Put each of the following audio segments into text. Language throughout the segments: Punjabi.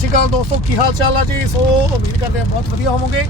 ਸ਼੍ਰੀ ਅਕਾਲ ਦੋਸਤੋ, ਕੀ ਹਾਲ ਚਾਲ ਆ ਜੀ? ਸੋ ਉਮੀਦ ਕਰਦੇ ਹਾਂ ਬਹੁਤ ਵਧੀਆ ਹੋਵੋਗੇ।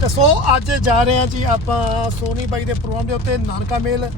ਤੇ ਸੋ ਅੱਜ ਜਾ ਰਹੇ ਹਾਂ ਜੀ ਆਪਾਂ ਸੋਨੀ ਬਾਈ ਦੇ ਪ੍ਰੋਗਰਾਮ ਦੇ ਉੱਤੇ ਨਾਨਕਾ ਮੇਲ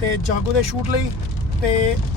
ਤੇ ਜਾਗੋ ਦੇ ਸ਼ੂਟ ਲਈ। ਤੇ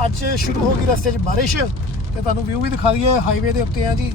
ਅੱਜ ਸ਼ੁਰੂ ਹੋ ਗਈ ਰਸਤੇ 'ਚ ਬਾਰਿਸ਼ ਤੇ ਤੁਹਾਨੂੰ ਵਿਊ ਵੀ ਦਿਖਾ ਦਈਏ ਹਾਈਵੇ ਦੇ ਉੱਤੇ ਆ ਜੀ।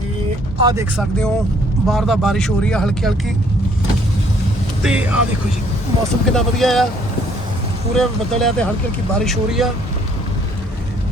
ਤੇ ਆਹ ਦੇਖ ਸਕਦੇ ਹੋ, ਬਾਹਰ ਦਾ ਬਾਰਿਸ਼ ਹੋ ਰਹੀ ਆ ਹਲਕੀ ਹਲਕੀ ਤੇ ਆਹ ਦੇਖੋ ਜੀ, ਮੌਸਮ ਕਿੰਨਾ ਵਧੀਆ ਆ। ਪੂਰੇ ਬੱਦਲ ਆ ਤੇ ਹਲਕੀ ਹਲਕੀ ਬਾਰਿਸ਼ ਹੋ ਰਹੀ ਆ।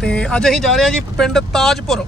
ਤੇ ਅੱਜ ਅਸੀਂ ਜਾ ਰਹੇ ਹਾਂ ਜੀ ਪਿੰਡ ਤਾਜਪੁਰ।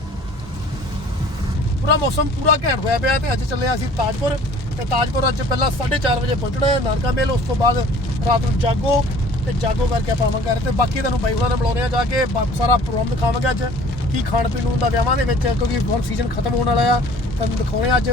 ਪੂਰਾ ਮੌਸਮ ਪੂਰਾ ਘੈਂਟ ਹੋਇਆ ਪਿਆ ਤੇ ਅੱਜ ਚੱਲੇ ਹਾਂ ਅਸੀਂ ਤਾਜਪੁਰ ਤੇ ਤਾਜਪੁਰ ਅੱਜ ਪਹਿਲਾਂ 4:30 ਵਜੇ ਪਹੁੰਚਣਾ ਹੈ ਨਾਨਕਾ ਮੇਲ, ਉਸ ਤੋਂ ਬਾਅਦ ਰਾਤ ਨੂੰ ਜਾਗੋ ਤੇ ਜਾਗੋ ਕਰਕੇ ਆਪਾਂ ਆਵਾਂਗੇ ਘਰ ਤੇ। ਬਾਕੀ ਤੁਹਾਨੂੰ ਬਾਈ ਉਹਨਾਂ ਨਾਲ ਬੁਲਾਉਣੇ ਆ ਜਾ ਕੇ ਬਾ- ਸਾਰਾ ਪ੍ਰੋਗਰਾਮ ਦਿਖਾਵਾਂਗੇ ਅੱਜ, ਕੀ ਖਾਣ ਪੀਣ ਨੂੰ ਹੁੰਦਾ ਵਿਆਹਾਂ ਦੇ ਵਿੱਚ, ਕਿਉਂਕਿ ਹੁਣ ਸੀਜ਼ਨ ਖਤਮ ਹੋਣ ਵਾਲਾ ਆ, ਤੁਹਾਨੂੰ ਦਿਖਾਉਣੇ ਆ ਅੱਜ।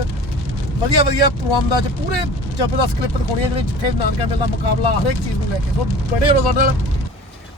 ਵਧੀਆ ਵਧੀਆ ਪ੍ਰੋਗਰਾਮ ਦਾ ਅੱਜ ਪੂਰੇ ਜ਼ਬਰਦਸਤ ਕਲਿੱਪ ਦਿਖਾਉਣੀ ਆ ਜਿਹੜੇ ਜਿੱਥੇ ਨਾਨਕਾ ਮੇਲ ਦਾ ਮੁਕਾਬਲਾ ਹਰ ਇੱਕ ਚੀਜ਼ ਨੂੰ ਲੈ ਕੇ। ਸੋ ਬੜੇ ਰਹੋ ਸਾਡੇ ਨਾਲ।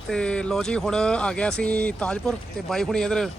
ਤੇ ਲੋ ਜੀ, ਹੁਣ ਆ ਗਿਆ ਅਸੀਂ ਤਾਜਪੁਰ ਤੇ ਬਾਈ ਹੁਣੀ ਇਧਰ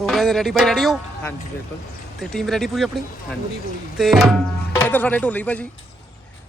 ਹੋ ਗਏ ਨੇ ਰੈਡੀ ਬਾਈ ਰੈਡੀ ਹੋ? ਹਾਂਜੀ ਬਿਲਕੁਲ। ਤੇ ਟੀਮ ਰੈਡੀ ਪੂਰੀ ਆਪਣੀ? ਹਾਂਜੀ। ਤੇ ਇਧਰ ਸਾਡੇ ਢੋਲੀ ਭਾਜੀ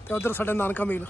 ਤੇ ਉਧਰ ਸਾਡਾ ਨਾਨਕਾ ਮੀਲ।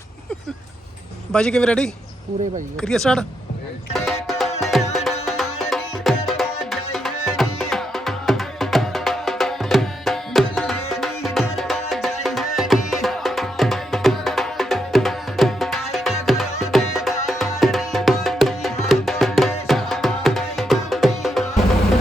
ਬਾਜੀ ਕਿਵੇਂ ਰੈਡੀ ਪੂਰੇ ਭਾਈ। ਕਰੀਏ ਸਟਾਰਟ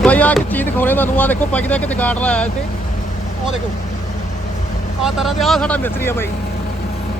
ਬਾਈ ਆ ਇੱਕ ਚੀਜ਼ ਦਿਖਾਉਣੇ ਤੁਹਾਨੂੰ ਆ ਦੇਖੋ ਬਾਈ ਦਾ ਇੱਕ ਜਗਾੜ ਲਾਇਆ ਇੱਥੇ। ਉਹ ਦੇਖੋ। ਆ ਤਰ੍ਹਾਂ ਦੇ ਆ ਸਾਡਾ ਮਿਸਤਰੀ ਆ ਬਾਈ।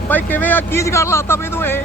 ਬਾਈ ਕਿਵੇਂ ਆ ਕੀ ਜਗਾੜ ਲਾਤਾ ਬਈ ਤੂੰ ਇਹ?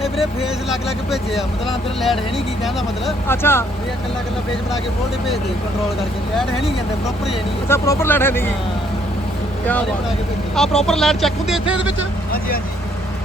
ਇਹ ਵੀਰੇ ਫੇਸ ਲੱਗ ਲੱਗ ਭੇਜੇ ਆ। ਮਤਲਬ ਅੰਦਰ ਲੈਟ ਹੈ ਨਹੀਂ ਕੀ ਕਹਿੰਦਾ ਮਤਲਬ? ਅੱਛਾ। ਇਹ ਇਕੱਲਾ ਇਕੱਲਾ ਪੇਜ ਬਣਾ ਕੇ ਬੋਲਦੇ ਭੇਜਦੇ ਕੰਟਰੋਲ ਕਰਕੇ। ਲੈਟ ਹੈ ਨਹੀਂ ਕਹਿੰਦੇ ਪ੍ਰੋਪਰ ਹੈ ਨਹੀਂ ਅੱਛਾ ਪ੍ਰੋਪਰ ਲਾਈਟ ਹੈ ਨਹੀਂ ਕੀ ਬਾਤ। ਕੇ ਆ ਪ੍ਰੋਪਰ ਲਾਈਟ ਚੈੱਕ ਹੁੰਦੀ ਇੱਥੇ ਇਹਦੇ ਵਿੱਚ? ਹਾਂਜੀ ਹਾਂਜੀ।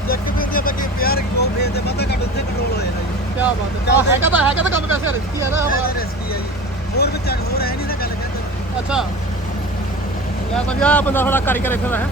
ਜੱਕ ਭੇਜਦੇ ਬਾਕੀ ਪਿਆਰ ਕੋ ਭੇਜਦੇ ਮਾਤਾ ਘੱਟ ਉੱਥੇ ਕੰਟਰੋਲ ਹੋ ਜਾਂਦਾ ਜੀ ਕੀ ਬਾਤ ਹੈ। ਆ ਹੈਗਾ ਤਾਂ ਹੈਗਾ ਤਾਂ ਕੰਮ ਵੈਸੇ ਰਿਸਕੀ ਹੈ ਨਾ ਇਹ ਹਮਾਰਾ ਰਿਸਕੀ ਹੈ ਜੀ। ਹੋਰ ਵਿੱਚ ਹੋਰ ਹੈ ਨਹੀਂ ਨਾ ਗੱਲ ਕਹਿੰਦੇ। ਅੱਛਾ। ਲੈ ਤਾਂ ਆ ਬੰਦਾ ਸਾਡਾ ਕਾਰੀਗਰ ਇੱਥੇ ਦਾ ਹੈ।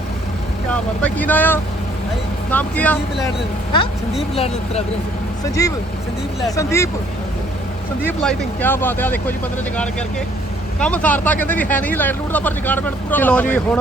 ਕੀ ਬਾਤ ਭਾਈ ਕੀ ਨਾਂ ਆ? ਹਾਂਜੀ ਨਾਮ ਕੀ ਆ? ਸੰਦੀਪ ਲੈਟ ਹੈ? ਸੰਦੀਪ ਲੈਟ ਤੇਰਾ ਵੀਰੇ ਸੰਜੀਵ ਸੰਦੀਪ ਲੈਟ ਸੰਦੀਪ? ਸੰਦੀਪ ਲਾਈਟਿੰਗ ਕੀ ਬਾਤ ਹੈ। ਆ ਦੇਖੋ ਜੀ ਬੰਦੇ ਨੇ ਜਗਾੜ ਕਰਕੇ। ਕੰਮ ਸਾਰਤਾ ਕਹਿੰਦੇ ਵੀ ਹੈ ਨਹੀਂ ਲਾਈਟ ਲੂਟ ਦਾ ਪਰ ਜਗਾੜਮੈਂਟ ਪੂਰਾ ਚਲੋ ਜੀ ਹੁਣ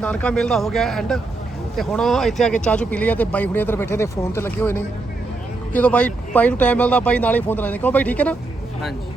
ਨਾਨਕਾ ਮੇਲ ਦਾ ਹੋ ਗਿਆ ਐਂਡ ਤੇ ਹੁਣ ਇੱਥੇ ਆ ਕੇ ਚਾਹ ਚੂ ਪੀ ਲਈ ਤੇ ਬਾਈ ਹੁਣੇ ਇੱਧਰ ਬੈਠੇ ਨੇ ਫੋਨ ਤੇ ਲੱਗੇ ਹੋਏ ਨੇ। ਜਦੋਂ ਬਾਈ ਬਾਈ ਨੂੰ ਟਾਈਮ ਮਿਲਦਾ ਬਾਈ ਨਾਲ ਹੀ ਫੋਨ ਲਾਉਂਦੇ ਕਿਉਂ ਬਾਈ ਠੀਕ ਹੈ ਨਾ? ਹਾਂਜੀ।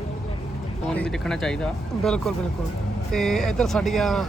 ਫੋਨ ਵੀ ਦੇਖਣਾ ਚਾਹੀਦਾ। ਬਿਲਕੁਲ ਬਿਲਕੁਲ। ਤੇ ਇੱਧਰ ਸਾਡੀਆਂ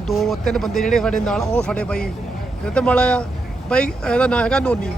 ਦੋ ਤਿੰਨ ਬੰਦੇ ਜਿਹੜੇ ਸਾਡੇ ਨਾਲ ਉਹ ਸਾਡੇ ਬਾਈ ਰਿਦਮ ਵਾਲਾ ਆ। ਬਾਈ ਇਹਦਾ ਨਾਂ ਹੈਗਾ ਨੋਨੀ।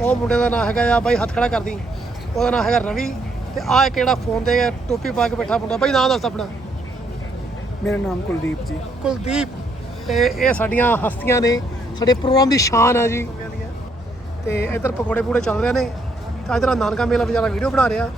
ਉਹ ਮੁੰਡੇ ਦਾ ਨਾਂ ਹੈਗਾ ਆ ਬਾਈ ਹੱਥ ਖੜਾ ਕਰਦੀ। ਉਹਦਾ ਨਾਂ ਹੈਗਾ ਰਵੀ। ਤੇ ਆਹ ਇੱਕ ਜਿਹੜਾ ਫੋਨ ਤੇ ਟੋਪੀ ਪਾ ਕੇ ਬੈਠਾ ਮੁੰਡਾ। ਬਾਈ ਨਾਂ ਦੱਸ ਆਪਣਾ। ਮੇਰਾ ਨਾਮ ਕੁਲਦੀਪ ਜੀ। ਕੁਲਦੀਪ। ਤੇ ਇਹ ਸਾਡੀਆਂ ਹਸਤੀਆਂ ਨੇ। ਸਾਡੇ ਪ੍ਰੋਗਰਾਮ ਦੀ ਸ਼ਾਨ ਆ ਜੀ। ਤੇ ਇੱਧਰ ਪਕੌੜੇ ਪੂੜੇ ਚੱਲ ਰਹੇ ਨੇ। ਤੇ ਇੱਧਰ ਨਾਨਕਾ ਮੇਲਾ ਵਿਚਾਰਾ ਵੀਡੀਓ ਬਣਾ ਰਿਹਾ।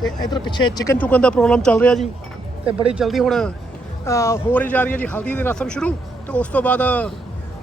ਤੇ ਇੱਧਰ ਪਿੱਛੇ ਚਿਕਨ ਚੁਕਨ ਦਾ ਪ੍ਰੋਗਰਾਮ ਚੱਲ ਰਿਹਾ ਜੀ। ਤੇ ਬੜੀ ਜਲਦੀ ਹੁਣ ਹੋ ਰਹੀ ਜਾ ਰਹੀ ਹੈ ਜੀ ਹਲਦੀ ਦੀ ਰਸਮ ਸ਼ੁਰੂ। ਤੇ ਉਸ ਤੋਂ ਬਾਅਦ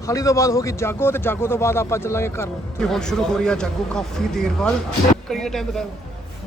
ਹਲਦੀ ਤੋਂ ਬਾਅਦ ਹੋਗੀ ਜਾਗੋ ਤੇ ਜਾਗੋ ਤੋਂ ਬਾਅਦ ਆਪਾਂ ਚੱਲਾਂਗੇ ਘਰ। ਨੂੰ ਤੇ ਹੁਣ ਸ਼ੁਰੂ ਹੋ ਰਹੀ ਹੈ ਜਾਗੋ ਕਾਫੀ ਦੇਰ ਬਾਅਦ। ਕਰੀਏ ਟਾਈਮ ਦਿਖਾਓ।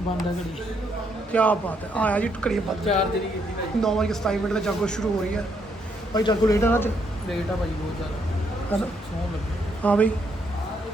ਬੰਦਾ ਘੜੀ। ਕੀ ਬਾਤ ਹੈ। ਆਇਆ ਜੀ ਕਰੀਏ ਬਾਤ 4 ਤਰੀਕ ਦੀ 9 ਵਜੇ 27 ਮਿੰਟ ਤੇ ਜਾਗੋ ਸ਼ੁਰੂ ਹੋ ਰਹੀ ਹੈ। ਭਾਈ ਜਾਗੋ ਲੇਟ ਆ ਨਾ ਅੱਜ। ਲੇਟ ਆ ਭਾਈ ਬਹੁਤ ਜ਼ਿਆਦਾ। ਹਾਂ ਬਈ।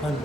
ਹਾਂਜੀ।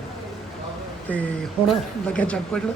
ਤੇ ਹੁਣ ਲੱਗਿਆ ਜੱਗ ਪੜਨ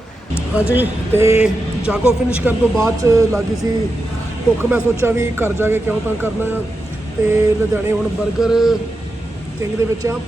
ਹਾਂਜੀ, ਤੇ ਜਾਗੋ ਫਿਨਿਸ਼ ਕਰਨ ਤੋਂ ਬਾਅਦ ਚ ਲੱਗੀ ਸੀ ਭੁੱਖ। ਮੈਂ ਸੋਚਿਆ ਵੀ ਘਰ ਜਾ ਕੇ ਕਿਉਂ ਤਾਂ ਕਰਨਾ ਆ। ਤੇ ਲੁਧਿਆਣੇ ਹੁਣ 버ਗਰ ਕਿੰਗ ਦੇ ਵਿੱਚ ਆ।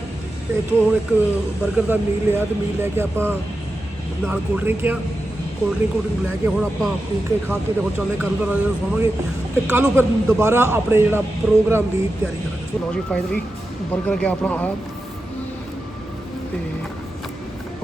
ਤੇ ਇਥੋਂ ਹੁਣ ਇੱਕ 버ਗਰ ਦਾ ਮੀਲ ਲਿਆ ਤੇ ਮੀਲ ਲੈ ਕੇ ਆਪਾਂ ਨਾਲ ਕੋਲਡ ਡਰਿੰਕ ਆ। ਕੋਲਡ ਡਰਿੰਕ ਕੋਲਡ ਲੈ ਕੇ ਹੁਣ ਆਪਾਂ ਪੀ ਕੇ ਖਾ ਕੇ ਤੇ ਹੁਣ ਚੱਲਦੇ ਕਰਨ ਦਾ ਰਾਜਾ ਸੋਵਾਂਗੇ। ਤੇ ਕੱਲ ਨੂੰ ਫਿਰ ਦੁਬਾਰਾ ਆਪਣੇ ਜਿਹੜਾ ਪ੍ਰੋਗਰਾਮ ਦੀ ਤਿਆਰੀ ਕਰਾਂਗੇ। ਸੋ ਜੀ ਫਾਈਨਲੀ 버ਗਰ ਗਿਆ ਆਪਣਾ। ਆ ਤੇ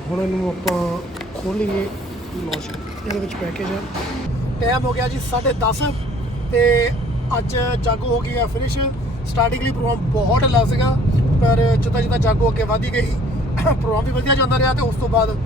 ਹੁਣ ਇਹਨੂੰ ਆਪਾਂ ਖੋਲੀਏ ਲੌਂਚ ਇਹਦੇ ਵਿੱਚ ਪੈਕੇਜ ਹੈ ਟਾਈਮ ਹੋ ਗਿਆ ਜੀ 10:30 ਤੇ ਅੱਜ ਜਾਗੋ ਹੋ ਗਈ ਆ ਫਿਨਿਸ਼ ਸਟਾਰਟਿੰਗ ਲਈ ਪ੍ਰੋਗਰਾਮ ਬਹੁਤ ਢਿੱਲਾ ਸੀਗਾ, ਪਰ ਜਿੱਦਾਂ ਜਿੱਦਾਂ ਜਾਗੋ ਅੱਗੇ ਵਧੀ ਗਈ ਪ੍ਰੋਗਰਾਮ ਵੀ ਵਧੀਆ ਜਾਂਦਾ ਰਿਹਾ ਤੇ ਉਸ ਤੋਂ ਬਾਅਦ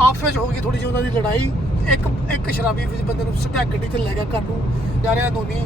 ਆਪਸ ਵਿੱਚ ਹੋ ਗਈ ਥੋੜੀ ਜਿਹੀ ਉਹਨਾਂ ਦੀ ਲੜਾਈ। ਇੱਕ ਇੱਕ ਸ਼ਰਾਬੀ ਵਿੱਚ ਬੰਦੇ ਨੂੰ ਸਟੈਕ ਗੱਡੀ 'ਚ ਲੈ ਗਿਆ ਘਰ ਨੂੰ। ਜਾ ਰਿਹਾ ਦੋਨੀ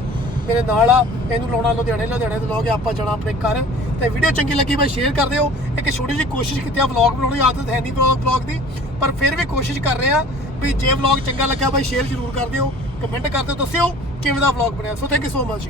ਮੇਰੇ ਨਾਲ ਆ, ਇਹਨੂੰ ਲਾਉਣਾ ਲੁਧਿਆਣੇ ਲੁਧਿਆਣੇ ਤੋਂ ਲਾ ਆਪਾਂ ਜਾਣਾ ਆਪਣੇ ਘਰ। ਤੇ ਵੀਡੀਓ ਚੰਗੀ ਲੱਗੀ ਬਾਈ ਸ਼ੇਅਰ ਕਰ ਦਿਓ। ਇੱਕ ਛੋਟੀ ਜਿਹੀ ਕੋਸ਼ਿਸ਼ ਕੀਤੀ ਆ ਵਲੌਗ ਬਣਾਉਣ ਦੀ, ਆਦਤ ਹੈ ਨਹੀਂ ਵਲੌਗ ਦੀ, ਪਰ ਫਿਰ ਵੀ ਕੋਸ਼ਿਸ਼ ਕਰ ਰਹੇ ਆ ਵੀ ਜੇ ਵਲੌਗ ਚੰਗਾ ਲੱਗਾ ਬਾਈ ਸ਼ੇਅਰ ਜ਼ਰੂਰ ਕਰ ਦਿਓ ਕਮੈਂਟ ਕਰ ਦਿਓ, ਦੱਸਿਓ ਕਿਵੇਂ ਦਾ ਵਲੌਗ ਬਣਿਆ। So thank you so much